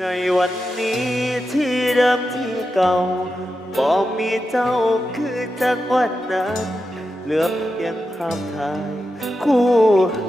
ในวันนี้ที่เดิมที่เก่าบอกมีเจ้าคือจังหวัดนั้นเหลือเพียงภาพถ่าย คู่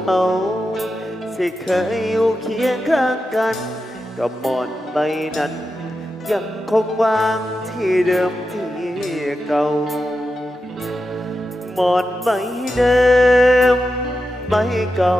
เฮาที่เคยอยู่เคียงข้างกันกับหมอนใบนั้น ยังคงวางที่เดิมที่เก่าหมอนใบเดิมใบเก่า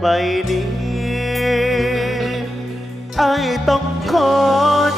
ใบนี้ ไอ้ต้องขอ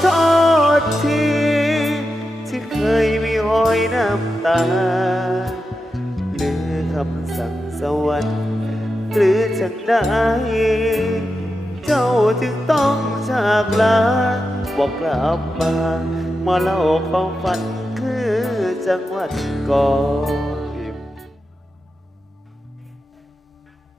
โทษที ที่เคยมีหอยน้ำตา หรือคำสั่งสวรรค์หรือจังได้ เจ้าจึงต้องจากลาบอกกลับมา มาเล่าความฝันคือจังหวัดก่อน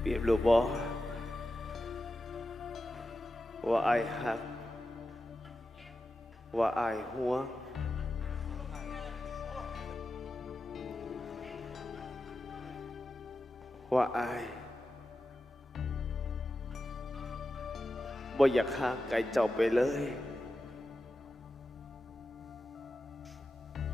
เปรียบรู้บอ ว่าไอายหัก ว่าไอายห่วว่าอายบ่อยากห่าไกลเจ้าไปเลย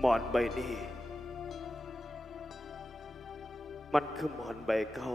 หมอนใบนี้ มันคือหมอนใบเก่า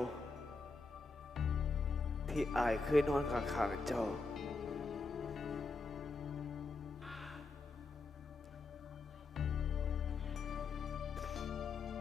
ที่อายเคยนอนข้างๆเจ้า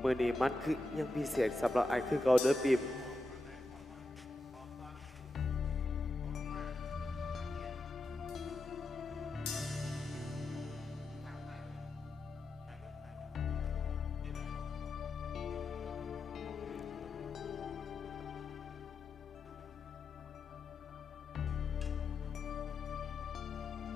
เมื่อนี้มันคือยังพิเศษสำหรับไอายคือเกาเดอปิม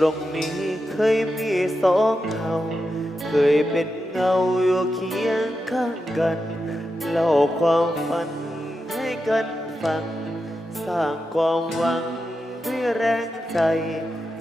ตรงนี้เคยมีสองเงาเคยเป็นเงาอยู่เคียงข้างกันเล่าความฝันให้กันฟัง สร้างความหวังด้วยแรงใจ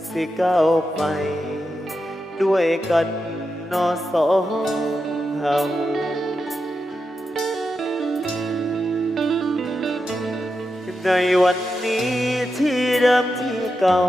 สิก้าวไป ด้วยกันนอสองเฮา ในวันนี้ที่เดิมที่เก่า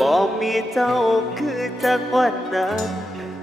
บอกมีเจ้าคือจังหวัดนั้น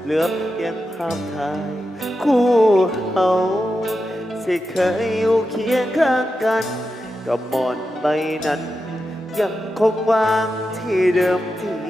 เหลือเพียงภาพถ่าย คู่เฮาที่เคยอยู่เคียงข้างกัน กับหมอนใบนั้น ยังคงวางที่เดิมที่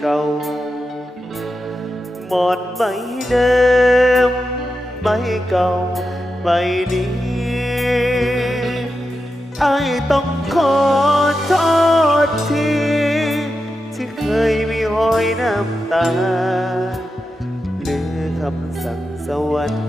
เก่าหมอนใบเดิมใบเก่าใบนี้ ไอ้ต้องขอโทษที ที่เคยมีหอยน้ำตา หรือคำสั่งสวรรค์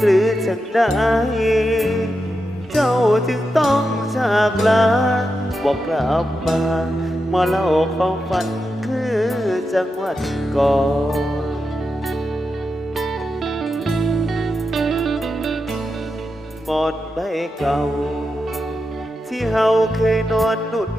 หรือจังได้ เจ้าจึงต้องจากลาบอกกลับมามาเล่าความฝันคือจังหวัดก่อนหมอนใบเก่า ที่เฮาเคยนอนหนุน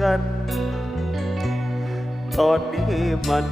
กัน ตอนนี้มัน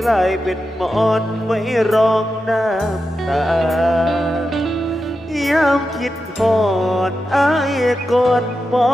กลายเป็นหมอนไว้รองน้ำตายามคิดหอดอายกอดหมอ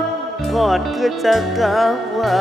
นกอดคือจะกล่าวว่า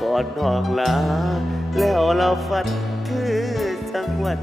กอดนองลาแล้วเราฝันคือจังหวัด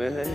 เอ้ย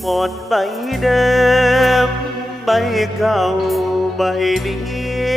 หมดใบเดิมใบเก่าใบนี้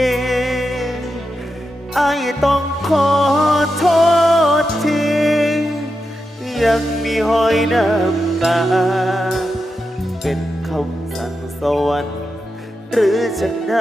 ไอายต้องขอโทษทียังมีหอยน้ำตา สวรรค์หรือจะไหน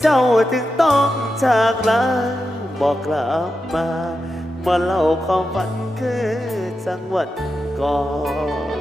เจ้าถึงต้องจากลาบอกกลับมา มาเล่าความฝันคือจังหวัดก่อน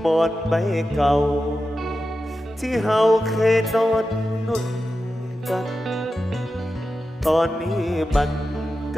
หมดใบเก่า ที่เฮาเคยนอนนุ่นกัน ตอนนี้มัน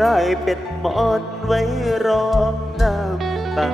กลายเป็นหมอนไว้รอง ตา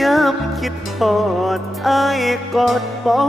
ย้ำคิดพอดอายกอดบอ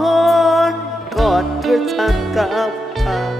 นกอดเพื่อชังกับทาง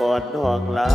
กอดห่วงลา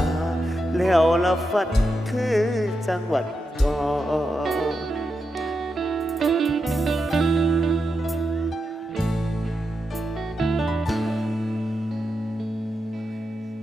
แล้วละฝันคือจังหวัดกอน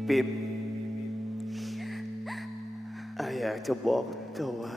ปิมอายอยากจะบอกเจ้าว่า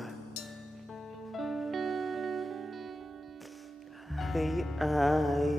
ให้อาย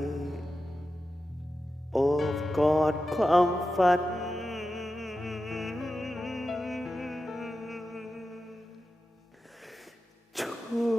โอบกอดความฝัน ชั่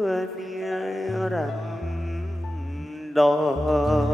วเนียรันด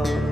ร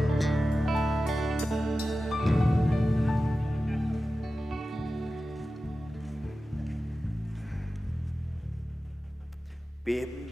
ปิมมัน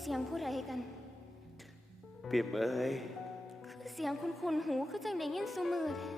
เสียงผู้ใดกัน ปิมเอ้ยคือเสียงคุณคุณหูคือจังได้ยินซูมือแท้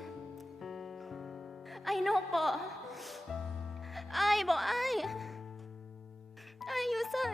ไอ้นกบ่ไอ้บ่ไอ้ไอ้อยู่ใส่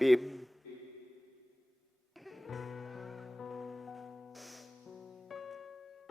ปิม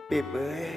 ปิมเอ้ย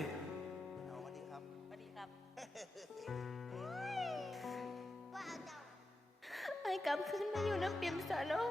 ไอ้กลับขึ้นมาอยู่น้ำเปียมสาเนาะ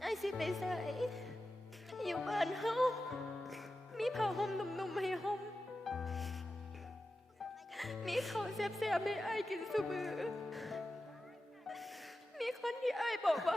ไอ้สิไปใส่อยู่บ้านเฮามีผ้าห่มหนุ่มๆให้ห่มมีข้าวแซ่บๆให้ไอ้ายกินซุมือมีคนที่ไอ้บอกว่า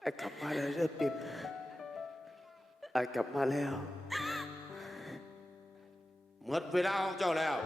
ไอ้กลับมาแล้วเด้อปิม ไอกลับมาแล้ว หมดเวลาของเจ้าแล้ว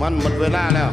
มันหมดเวลาแล้ว